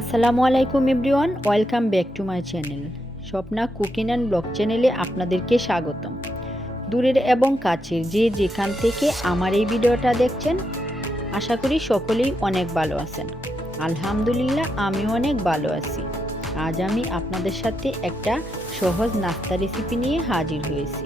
আসসালামু আলাইকুম everyone, welcome back to my channel. Swapna cooking and blog চ্যানেলে আপনাদেরকে স্বাগতম। দূরের এবং কাছের যে যেখান থেকে আমার এই ভিডিওটা দেখছেন, আশা করি সকলেই অনেক ভালো আছেন। আলহামদুলিল্লাহ, আমিও অনেক ভালো আছি। আজ আমি আপনাদের সাথে একটা সহজ নাস্তা রেসিপি নিয়ে হাজির হয়েছি।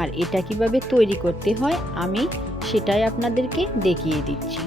আর এটা কীভাবে তৈরি করতে হয়, আমি সেটাই আপনাদেরকে দেখিয়ে দিচ্ছি।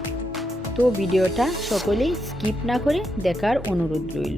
তো ভিডিওটা সকলেই স্কিপ না করে দেখার অনুরোধ রইল।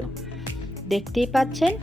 দেখতেই পাচ্ছেন,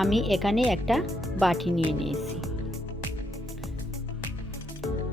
আমি এখানে একটা বাটি নিয়ে নিয়েছি।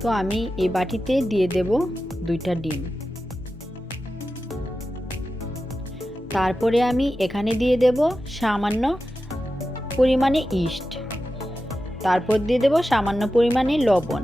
তো আমি এই বাটিতে দিয়ে দেব দুইটা ডিম। তারপরে আমি এখানে দিয়ে দেব সামান্য পরিমাণে ইস্ট। তারপর দিয়ে দেব সামান্য পরিমাণে লবণ।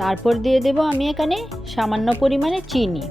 তারপর দিয়ে দেব আমি এখানে সামান্য পরিমাণে চিনি।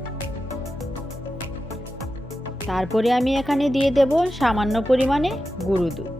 তারপরে আমি এখানে দিয়ে দেব সামান্য পরিমাণে গুঁড়ো দুধ।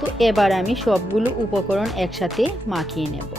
তো এবার আমি সবগুলো উপকরণ একসাথে মাখিয়ে নেব।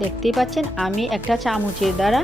দেখতেই পাচ্ছেন, আমি একটা চামচের দ্বারা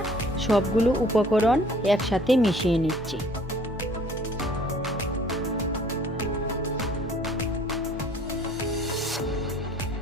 সবগুলো উপকরণ একসাথে মিশিয়ে নিচ্ছি।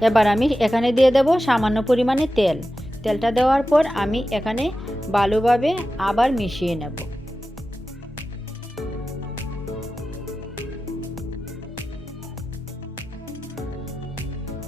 এবার আমি এখানে দিয়ে দেব সামান্য পরিমাণে তেল। তেলটা দেওয়ার পর আমি এখানে ভালোভাবে আবার মিশিয়ে নেব।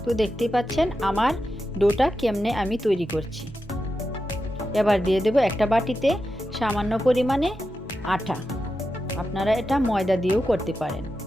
তো দেখতেই পাচ্ছেন আমার ডোটা কেমনে আমি তৈরি করছি। এবার দিয়ে দেব একটা বাটিতে সামান্য পরিমাণে আটা আপনারা এটা ময়দা দিয়েও করতে পারেন।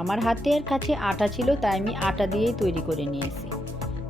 আমার হাতের কাছে আটা ছিল, তাই আমি আটা দিয়েই তৈরি করে নিয়েছি।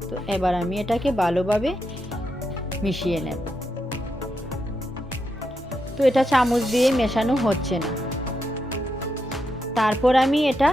তো এবার আমি এটাকে ভালোভাবে মিশিয়ে নেব। তো এটা চামচ দিয়ে মেশানো হচ্ছে না। তারপর আমি এটা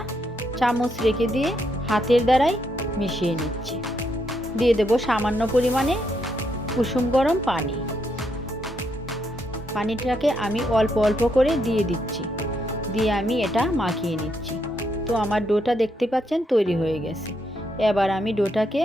চামচ রেখে দিয়ে হাতের দ্বারাই মিশিয়ে নিচ্ছি। দিয়ে দেব সামান্য পরিমাণে কুসুম গরম পানি। পানিটাকে আমি অল্প অল্প করে দিয়ে দিচ্ছি। দিয়ে আমি এটা মাখিয়ে নিচ্ছি। তো আমার ডোটা দেখতে পাচ্ছেন, তৈরি হয়ে গেছে। এবার আমি ডোটাকে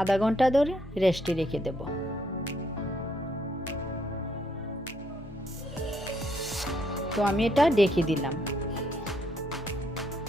আধা ঘণ্টা ধরে রেস্টে রেখে দেব। তো আমি এটা ডেকে দিলাম।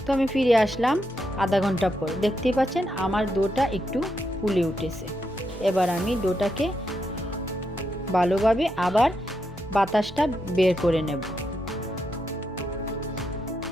তো আমি ফিরে আসলাম আধা ঘণ্টা পর। দেখতেই পাচ্ছেন, আমার ডোটা একটু ফুলে উঠেছে। এবার আমি ডোটাকে ভালোভাবে আবার বাতাসটা বের করে নেব।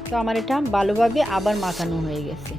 তো আমার এটা ভালোভাবে আবার মাখানো হয়ে গেছে।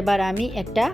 এবার আমি একটা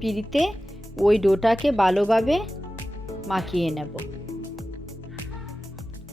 পিড়িতে ওই ডোটাকে ভালোভাবে মাখিয়ে নেব।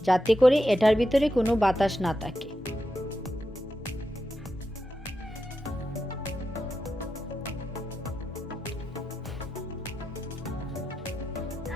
যাতে করে এটার ভিতরে কোনো বাতাস না থাকে।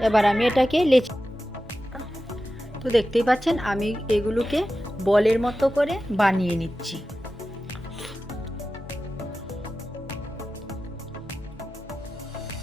এবার আমি এটাকে লেচি তো দেখতেই পাচ্ছেন, আমি এগুলোকে বলের মতো করে বানিয়ে নিচ্ছি।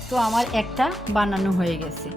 তো আমার একটা বানানো হয়ে গেছে।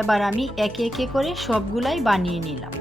এবার আমি একে একে করে সবগুলাই বানিয়ে নিলাম।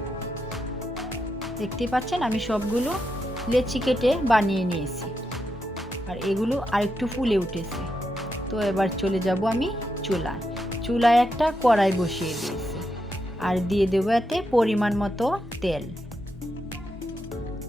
দেখতে পাচ্ছেন, আমি সবগুলো লেচি কেটে বানিয়ে নিয়েছি। আর এগুলো আরেকটু ফুলে উঠেছে। তো এবার চলে যাব আমি চুলায়। চুলায় একটা কড়াই বসিয়ে দিয়েছি। আর দিয়ে দেবো এতে পরিমাণ মতো তেল।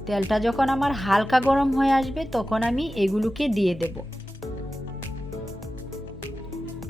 তেলটা যখন আমার হালকা গরম হয়ে আসবে, তখন আমি এগুলোকে দিয়ে দেব।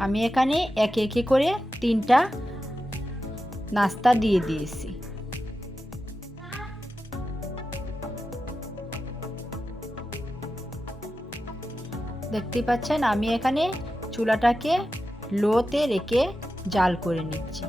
আমি এখানে একে একে করে তিনটা নাস্তা দিয়ে দিয়েছি। দেখতে পাচ্ছেন, আমি এখানে চুলাটাকে লোতে রেখে জাল করে নিচ্ছি।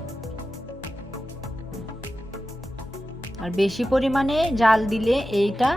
আর বেশি পরিমাণে জাল দিলে এইটা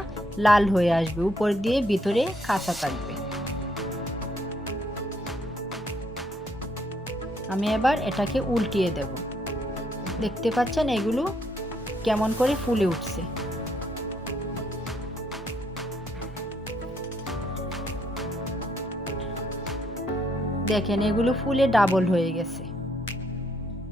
লাল হয়ে আসবে, উপর দিয়ে ভিতরে কাঁচা থাকবে। আমি এবার এটাকে উল্টিয়ে দেব। দেখতে পাচ্ছেন এগুলো কেমন করে ফুলে উঠছে। দেখেন এগুলো ফুলে ডাবল হয়ে গেছে।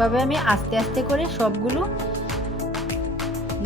এভাবে আমি আস্তে আস্তে করে সবগুলো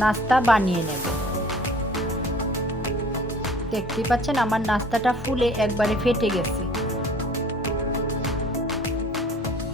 নাস্তা বানিয়ে নেব। দেখতে পাচ্ছেন আমার নাস্তাটা ফুলে একবারে ফেটে গেছে।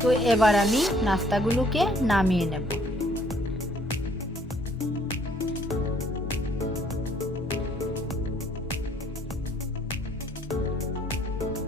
তো এবার আমি নাস্তাগুলোকে নামিয়ে নেব।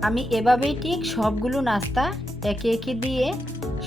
আমি এভাবেই ঠিক সবগুলো নাস্তা একে একে দিয়ে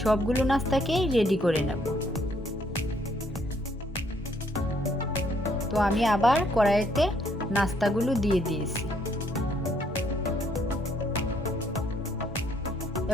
সবগুলো নাস্তাকেই রেডি করে নেব। তো আমি আবার কড়াইতে নাস্তাগুলো দিয়ে দিয়েছি।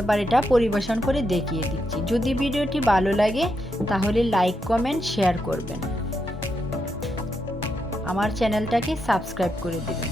এবার এটা পরিবেশন করে দেখিয়ে দিচ্ছি। যদি ভিডিওটি ভালো লাগে, তাহলে লাইক কমেন্ট শেয়ার করবেন। আমার চ্যানেলটাকে সাবস্ক্রাইব করে দেবেন।